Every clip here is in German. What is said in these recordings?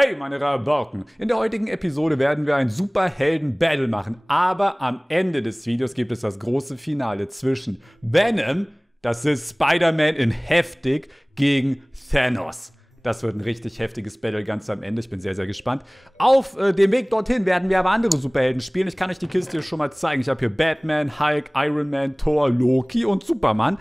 Hey, meine Rabauken! In der heutigen Episode werden wir ein Superhelden-Battle machen, aber am Ende des Videos gibt es das große Finale zwischen Venom, das ist Spider-Man in heftig, gegen Thanos. Das wird ein richtig heftiges Battle ganz am Ende. Ich bin sehr, sehr gespannt. Auf äh, dem Weg dorthin werden wir aber andere Superhelden spielen. Ich kann euch die Kiste hier schon mal zeigen. Ich habe hier Batman, Hulk, Iron Man, Thor, Loki und Superman.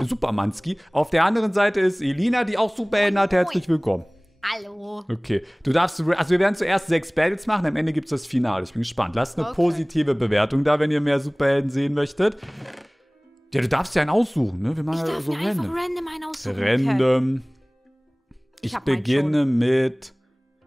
Supermanski. Auf der anderen Seite ist Elina, die auch Superhelden hat. Herzlich willkommen. Hallo. Okay, du darfst, also wir werden zuerst sechs Battles machen, am Ende gibt es das Finale. Ich bin gespannt. Lasst eine Okay. positive Bewertung da, wenn ihr mehr Superhelden sehen möchtet. Ja, du darfst ja einen aussuchen, ne? Wir machen Ich ja darf so mir einfach random. random einen aussuchen. Okay. Random. Ich, Ich beginne mit.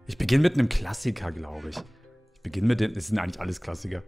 Ich beginne mit einem Klassiker, glaube ich. Ich beginne mit den. Es sind eigentlich alles Klassiker.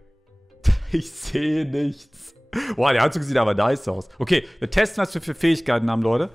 Ich sehe nichts. Boah, der Anzug sieht aber nice aus. Okay, wir testen, was wir für Fähigkeiten haben, Leute.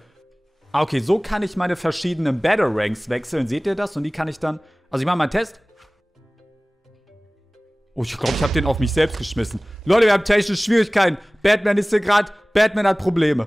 Ah, okay, so kann ich meine verschiedenen Battle Ranks wechseln. Seht ihr das? Und die kann ich dann. Also, ich mache mal einen Test. Oh, ich glaube, ich habe den auf mich selbst geschmissen. Leute, wir haben technische Schwierigkeiten. Batman ist hier gerade. Batman hat Probleme.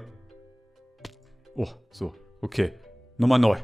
Oh, so. Okay. Nummer neu.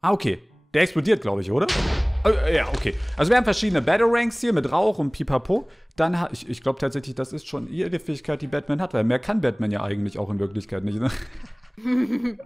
Ah, okay. Der explodiert, glaube ich, oder? Äh, ja, okay. Also wir haben verschiedene Battle Ranks hier mit Rauch und Pipapo. Dann ich, ich glaube tatsächlich, das ist schon ihre Fähigkeit, die Batman hat, weil mehr kann Batman ja eigentlich auch in Wirklichkeit nicht, ne?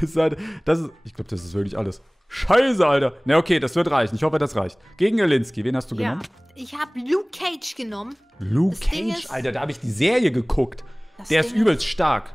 ist das ist, ich glaube, das ist wirklich alles. Scheiße, Alter. Na, okay, das wird reichen. Ich hoffe, das reicht. Gegen Jelinski, wen hast du Ja, genommen? ich habe Luke Cage genommen. Luke Das Cage, ist- Alter, da habe ich die Serie geguckt. Der ist Ding übelst stark.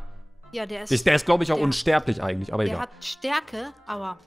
Ja, der ist. Der ist, glaube ich, auch der- unsterblich eigentlich, aber der egal. hat Stärke, aber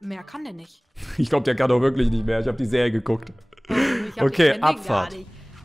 mehr kann der nicht. Ich glaube, der kann auch wirklich nicht mehr. Ich habe die Serie geguckt. Okay, Abfahrt.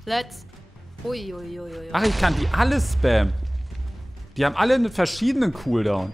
Let's. Uiuiuiui. Ui, ui. Ach, ich kann die alle spammen. Die haben alle einen verschiedenen Cooldown.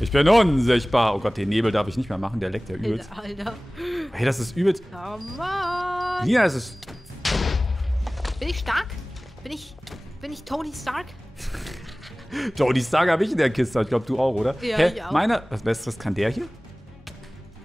Ich bin unsichtbar. Oh Gott, den Nebel darf ich nicht mehr machen. Der leckt ja übelst. Alter. Hey, das ist übelst. Come on. Lina, das ist... Bin ich stark? Bin ich. Bin ich Tony Stark? Jody Stark habe ich in der Kiste. Ich glaube, du auch, oder? Ja, Hä? ich auch. Meine... Was, was, was kann der hier?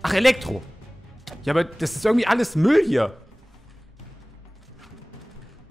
Ach, Elektro. Ja, aber das ist irgendwie alles Müll hier.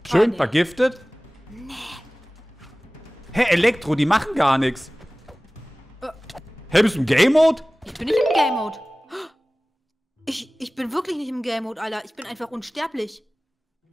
Schön Oh, nee. vergiftet. Hä, Elektro, die machen gar nichts. Äh. Hä, bist du im Game Mode? Ich bin nicht im Game Mode. Ich, ich bin wirklich nicht im Game Mode, Alter. Ich bin einfach unsterblich.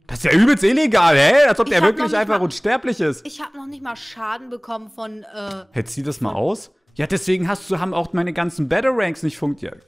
Das ist ja übelst illegal, hä? Als ob Ich der wirklich einfach mal- unsterblich ist. Ich habe noch nicht mal Schaden bekommen von. Äh, Hättest du das mal aus? Ja, deswegen hast du, haben auch meine ganzen Battle Ranks nicht funktioniert.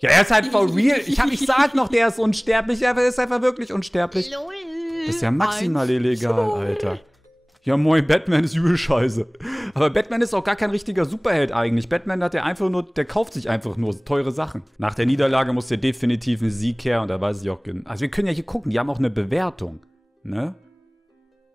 Ja, er ist halt for real. Ich, hab, ich sag noch, der ist unsterblich, er ist einfach wirklich unsterblich. LOL. Das ist ja maximal illegal. Alter. Ja, moin, Batman ist übel scheiße. Aber Batman ist auch gar kein richtiger Superheld eigentlich. Batman hat ja einfach nur, der kauft sich einfach nur teure Sachen. Nach der Niederlage muss der definitiv einen Sieg her und da weiß ich auch genau. Also wir können ja hier gucken, die haben auch eine Bewertung. Ne?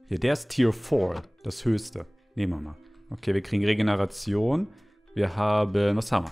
Hier, der ist Tier 4, das höchste. Nehmen wir mal. Okay, wir kriegen Regeneration. Wir haben, was haben wir?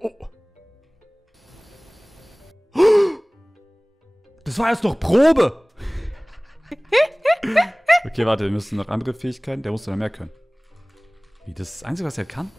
Oh. Das war jetzt noch Probe. Okay, warte, wir müssen noch andere Fähigkeiten. Der muss noch mehr können. Wie, das ist das Einzige, was er kann?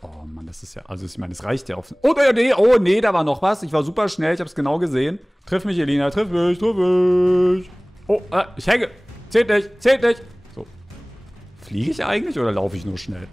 Oh Mann, das ist ja. Also, ich meine, es reicht ja auf. Oh, nee, nee, oh, nee, da war noch was. Ich war super schnell, ich hab's genau gesehen. Triff mich, Elina, triff mich, triff mich. Oh, äh, ich hänge. Zählt nicht, zählt nicht. So. Fliege ich eigentlich oder laufe ich nur schnell?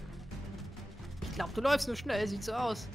Ich glaube, du läufst nur schnell, sieht so aus.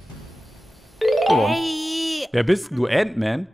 Oh. Hey, Wer bist denn du, Ant-Man?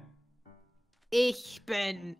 Ich bin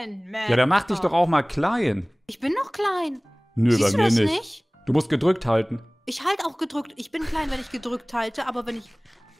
Ant-Man. Ja, dann mach dich doch auch mal klein. Ich bin noch klein. Nö, Siehst bei mir nicht. nicht? Du musst gedrückt halten. Ich halte auch gedrückt. Ich bin klein, wenn ich gedrückt halte, aber wenn ich.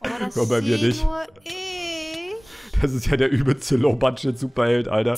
Oh, das Ja, bei mir nicht. nur ich. Das ist ja der übelste Low-Budget-Superheld, Alter.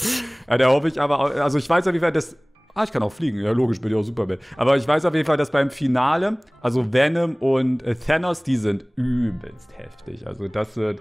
Ja, da hoffe ich aber, au- also ich weiß auf jeden Fall, dass. Ah, ich kann auch fliegen. Ja, logisch, bin ich auch Superman. Aber ich weiß auf jeden Fall, dass beim Finale, also Venom und äh, Thanos, die sind übelst heftig. Also das wird,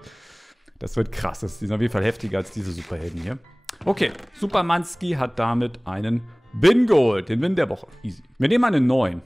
das wird krass. Das, die sind auf jeden Fall heftiger als diese Superhelden hier. Okay, Supermanski hat damit einen Bin geholt, den Win der Woche. Easy. Wir nehmen einen neuen.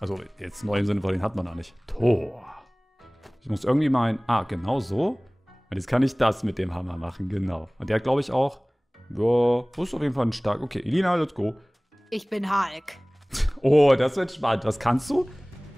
Also jetzt neu im Sinne von, den hat man noch nicht. Tor. Ich muss irgendwie meinen. Ah, genau so. Und jetzt kann ich das mit dem Hammer machen, genau. Und der hat, glaube ich, auch. Ja, ist auf jeden Fall ein stark. Okay, Elina, let's go. Ich bin Hulk. Oh, das wird spannend. Was kannst du?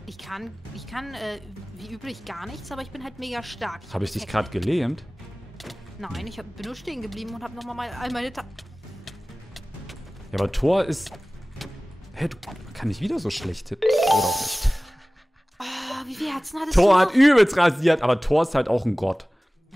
Ich kann, ich kann äh, wie üblich gar nichts, aber ich bin halt mega stark. Habe ich dich gerade gelähmt? Nein, ich hab, bin nur stehen geblieben und habe nochmal mal all meine Ta Ja, aber Thor ist. Hä, du kann ich wieder so schlecht tippen? Oder auch nicht. Ah, wie viel hattest Thor du hat übelst rasiert, aber Thor ist halt auch ein Gott.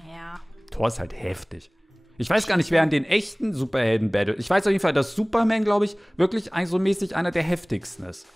Ja. Thor ist halt heftig. Ich weiß gar nicht, wer an den echten Superhelden-Battle. Ich weiß auf jeden Fall, dass Superman, glaube ich, wirklich so mäßig einer der heftigsten ist.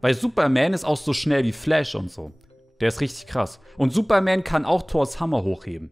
Weil Superman ist auch so schnell wie Flash und so. Der ist richtig krass. Und Superman kann auch Thors Hammer hochheben.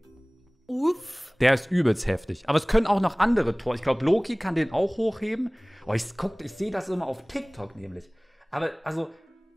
Uff. Der ist übelst heftig. Aber es können auch noch andere Tor. Ich glaube, Loki kann den auch hochheben. Oh, ich, guck, ich sehe das immer auf TikTok nämlich. Aber also,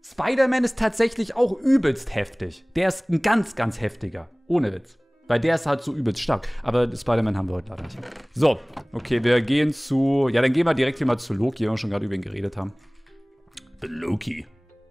Spider-Man ist tatsächlich auch übelst heftig. Der ist ein ganz, ganz heftiger. Ohne Witz. Weil der ist halt so übelst stark. Aber Spider-Man haben wir heute leider nicht. So, okay, wir gehen zu. Ja, dann gehen wir direkt hier mal zu Loki, wenn wir schon gerade über ihn geredet haben. The Loki.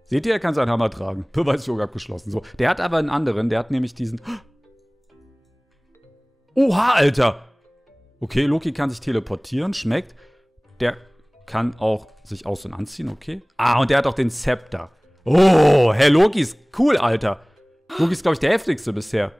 Seht ihr, er kann seinen Hammer tragen. Beweisführung abgeschlossen. So, der hat aber einen anderen. Der hat nämlich diesen. Oha, Alter! Okay, Loki kann sich teleportieren, schmeckt. Der kann auch sich aus- und anziehen, okay. Ah, und der hat auch den Scepter. Oh, Herr Loki ist cool, Alter. Loki ist, glaube ich, der heftigste bisher.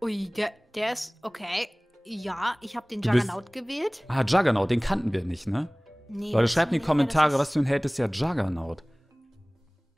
Ui, der, der ist okay. Ja, ich habe den Juggernaut gewählt. Ah, Juggernaut, den kannten wir nicht, ne? Nee, Leute, schreibt in die Kommentare, was für ein Held ist ja Juggernaut.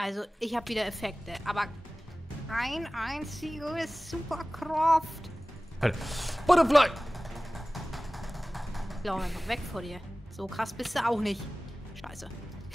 Also, ich habe wieder Effekte, aber ein einziges Superkraft. Alter. Butterfly! Ich laufe einfach weg vor dir. So krass bist du auch nicht. Scheiße.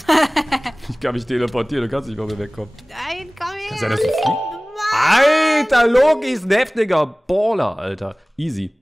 Ich kann mich teleportieren, du kannst nicht mehr wegkommen. Nein, komm her. Kann sein, dass du fliegst? Alter, Loki ist ein heftiger Baller, Alter. Easy.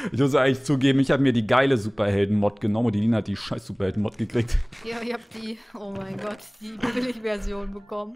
Ich muss eigentlich zugeben, ich habe mir die geile Superhelden-Mod genommen und die Lina hat die scheiß Superhelden-Mod gekriegt. Ja, ich habe die, oh mein Gott, die Billig-Version bekommen.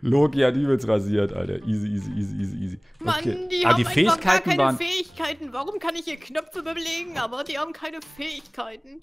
Loki hat übelst rasiert, Alter. Easy, easy, easy, easy, easy. Mann, Okay. die ah, haben die Fähigkeiten gar keine waren. Fähigkeiten. Warum kann ich hier Knöpfe bewegen, aber die haben keine Fähigkeiten?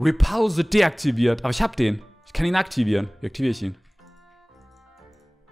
Repause deaktiviert. Aber ich hab den. Ich kann ihn aktivieren. Wie aktiviere ich ihn?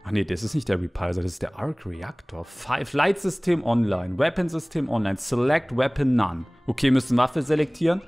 Ach nee, das ist nicht der Repulsor, das ist der Arc Reactor. Flight System online, Weapon System online, Select Weapon None. Okay, müssen Waffe selektieren.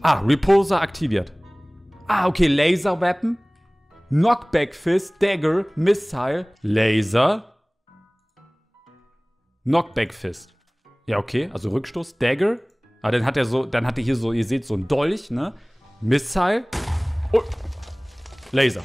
Ah, Repulsor aktiviert. Ah, okay, Laser Weapon. Knockback Fist, Dagger, Missile, Laser. Knockback Fist. Ja, okay, also Rückstoß, Dagger. Ah, dann hat er so, dann hat er hier so, ihr seht so ein Dolch, ne? Missile. Oh. Laser.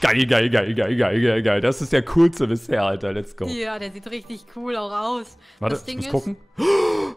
Geil, geil, geil, geil, geil, geil, geil. Das ist der coolste bisher, Alter. Let's go. Ja, der sieht richtig cool auch aus. Warte, das ich Ding muss ist, gucken.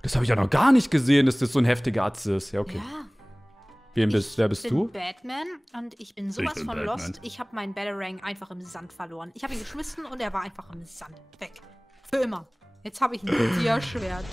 Das habe ich ja noch gar nicht gesehen, dass das so ein heftiger Atze ist. Ja, okay. Ja, Wem bist, wer bist ich du? bin Batman und ich bin sowas bin von Batman. lost. Ich habe meinen Batarang einfach im Sand verloren. Ich habe ihn geschmissen und er war einfach im Sand. Weg. Für immer. Jetzt habe ich ein Tierschwert.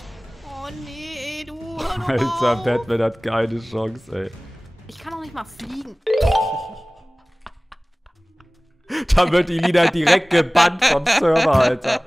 Oh nee, du. Alter. Batman hat keine Chance, ey. Ich kann doch nicht mal fliegen. Da wird die Lina direkt gebannt vom Server, Alter.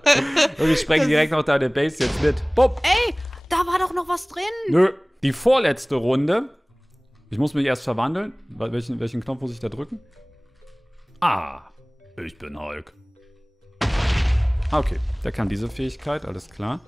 Und ich spreng direkt noch deine Base jetzt mit. Bumm. Ey, da war doch noch was drin. Nö. Die vorletzte Runde. Ich muss mich erst verwandeln. Wel- Welchen, welchen Knopf muss ich da drücken? Ah, ich bin Hulk. Ah, okay. Der kann diese Fähigkeit, alles klar.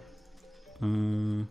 Äh,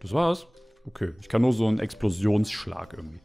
das war's. Okay. Ich kann nur so einen Explosionsschlag irgendwie.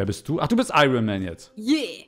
Wer bist du? Ach, du bist Iron Man jetzt. Yeah.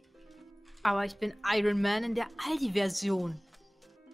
Aber ich bin Iron Man in der Aldi-Version.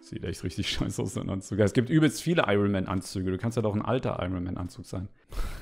Sieht echt richtig scheiße aus, dein Anzug. Es gibt übelst viele Iron Man-Anzüge. Du kannst ja doch ein alter Iron Man-Anzug sein.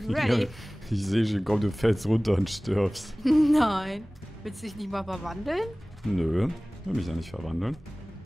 Ready? Ja, ich sehe schon, komm, du fällst runter und stirbst. Nein. Willst du dich nicht mal verwandeln? Nö, will mich ja nicht verwandeln.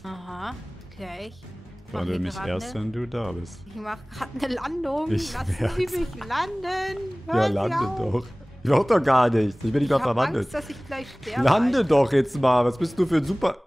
Aha. Okay. Ich Verwandle mich erst, ne- wenn du da bist. Ich mach grad eine Landung. Ich Lassen werd's. Sie mich landen. Ja, Hören Sie lande doch. Ich mach doch gar nichts. Ich bin nicht mal Ich hab verwandelt. Angst, dass ich gleich sterbe. Lande doch jetzt mal. Was bist du für ein super.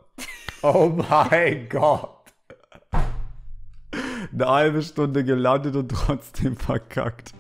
Oh mein Gott. Eine halbe Stunde gelandet und trotzdem verkackt.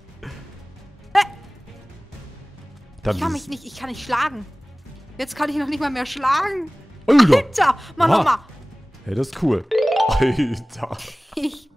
Dann Ich kann mich nicht, ich kann nicht schlagen. Jetzt kann ich noch nicht mal mehr schlagen. Alter! Alter, mach nochmal. Hey, das ist cool. Alter. Ich,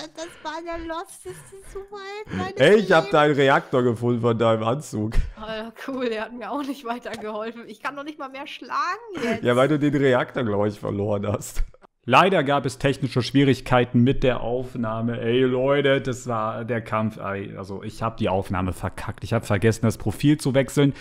das, das war der losteste Superheld Ey, ich hab Lebens. deinen Reaktor gefunden von deinem Anzug. Alter, cool, der hat mir auch nicht weitergeholfen. Ich kann doch nicht mal mehr schlagen jetzt. Ja, weil du den Reaktor, glaube ich, verloren hast. Leider gab es technische Schwierigkeiten mit der Aufnahme. Ey Leute, das war der Kampf. Ey, Also ich habe die Aufnahme verkackt. Ich habe vergessen, das Profil zu wechseln.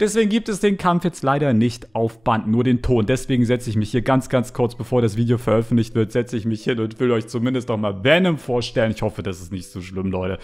Deswegen gibt es den Kampf jetzt leider nicht auf Band, nur den Ton. Deswegen setze ich mich hier ganz, ganz kurz, bevor das Video veröffentlicht wird, setze ich mich hin und will euch zumindest noch mal Venom vorstellen. Ich hoffe, das ist nicht so schlimm, Leute.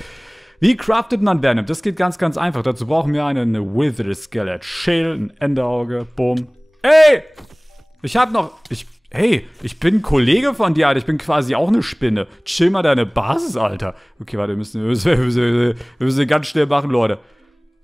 Wie craftet man Venom? Das geht ganz, ganz einfach. Dazu brauchen wir einen Wither Skeleton Shell, ein Enderauge, boom. Ey! Ich hab noch... Ich, hey, ich bin ein Kollege von dir, Alter. Ich bin quasi auch eine Spinne. Chill mal deine Basis, Alter. Okay, warte, wir müssen, wir müssen, wir müssen, wir müssen ganz schnell machen, Leute.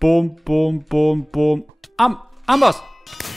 Boom, boom, boom, boom. Am, Amboss.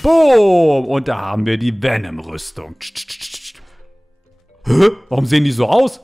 Boom. Und da haben wir die Venom-Rüstung. Hä? Warum sehen die so aus?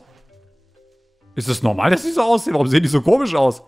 Ist es normal, dass die so aussehen? Warum sehen die so komisch aus?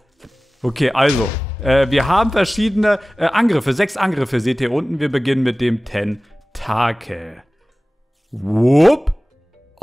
Okay, also, äh, wir haben verschiedene äh, Angriffe, sechs Angriffe, seht ihr unten. Wir beginnen mit dem Tentakel. Whoop.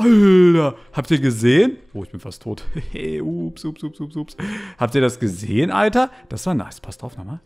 Alter, habt ihr gesehen? Oh, ich bin fast tot. ups, ups, ups, ups, ups. Habt ihr das gesehen, Alter? Das war nice. Passt drauf nochmal.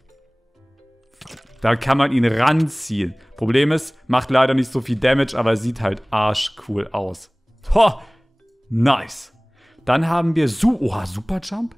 Da kann man ihn ranziehen. Problem ist, macht leider nicht so viel Damage, aber sieht halt arschcool aus. Ho, nice. Dann haben wir Su Oha, Superjump.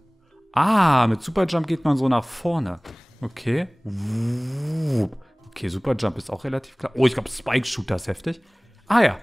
Ah, mit Superjump geht man so nach vorne. Okay. Okay, Superjump ist auch relativ klar. Oh, ich glaube, Spike Shooter ist heftig. Ah ja.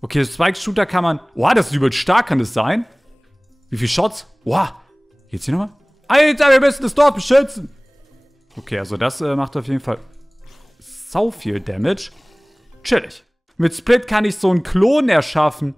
Okay, Spike Shooter kann man... Oha, das ist übel stark, kann das sein? Wie viele Shots? Oha. Jetzt hier nochmal? Alter, wir müssen das Dorf beschützen. Okay, also das äh, macht auf jeden Fall sau viel Damage. Chillig. Mit Split kann ich so einen Klon erschaffen.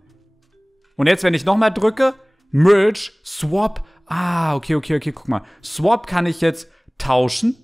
Und jetzt, wenn ich nochmal drücke, Merge, Swap. Ah, okay, okay, okay, guck mal. Swap kann ich jetzt tauschen.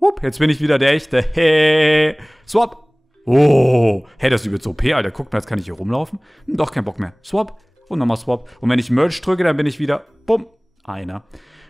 Wupp, jetzt bin ich wieder der echte. Hey, Swap. Oh, hey, das ist übelst OP, Alter. Guck mal, jetzt kann ich hier rumlaufen. Hm, doch, kein Bock mehr. Swap und nochmal Swap. Und wenn ich Merge drücke, dann bin ich wieder, bumm, einer.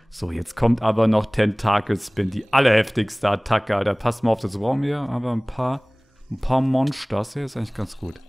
So, jetzt kommt aber noch Tentakel Spin, die allerheftigste Attacke, Alter. Passt mal auf, dazu brauchen wir aber ein paar, ein paar Monsters. Hier ist eigentlich ganz gut.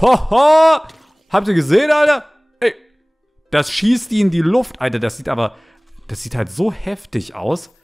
Hoho! Habt ihr gesehen, Alter? Ey, das schießt die in die Luft, Alter. Das sieht aber, das sieht halt so heftig aus.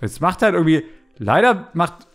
Es macht halt irgendwie, leider macht!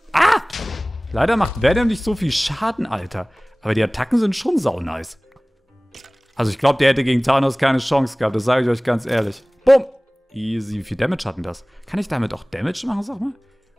Leider macht Venom nicht so viel Schaden, Alter. Aber die Attacken sind schon sau nice. Also ich glaube, der hätte gegen Thanos keine Chance gehabt. Das sage ich euch ganz ehrlich. Bumm. Easy. Wie viel Damage hatten das? Kann ich damit auch Damage machen, sag mal?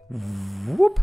Wupp.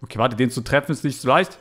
Okay, warte, den zu treffen ist nicht so leicht.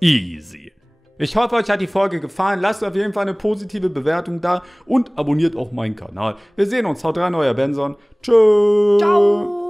Easy. Ich hoffe, euch hat die Folge gefallen. Lasst auf jeden Fall eine positive Bewertung da und abonniert auch meinen Kanal. Wir sehen uns. Haut rein, euer Benson. Tschüss. Ciao.